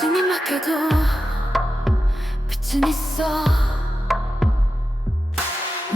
어둡게도 빛은 있어.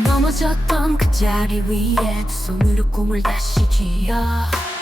넘어졌던 그 자리 위에 두 손으로 꿈을 다시 쥐어.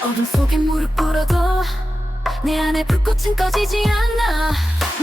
어둠 속에 무릎 꿇어도 내 안에 불꽃은 꺼지지 않아.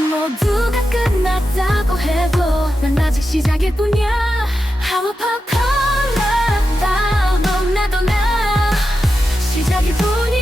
모두가 끝났다고 해도 난 아직 시작일 뿐이야. How about color down 너나도 나. 시작일 뿐이야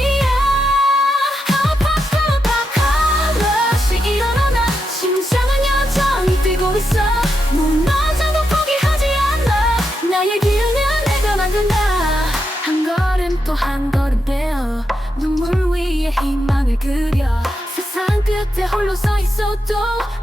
눈물 위에 희망을 그려. 세상 끝에 홀로 서 있어도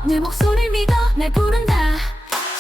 내 목소리를 믿어 날 부른다.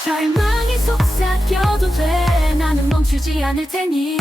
절망이 속삭여도 돼. 나는 멈추지 않을 테니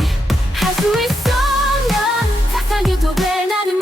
할 수 있어. 난 탁상여도 돼. 나는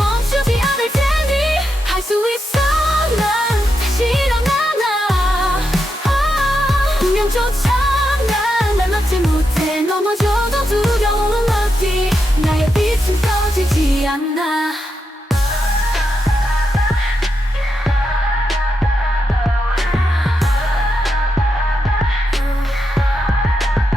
난날 막지 못해. 넘어져도 두려움은 어디 나의 빛은 꺼지지 않아.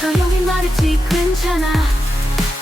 조용히 말했지 괜찮아.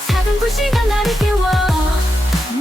작은 불씨가 나를 깨워.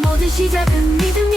모든 시작은 믿음이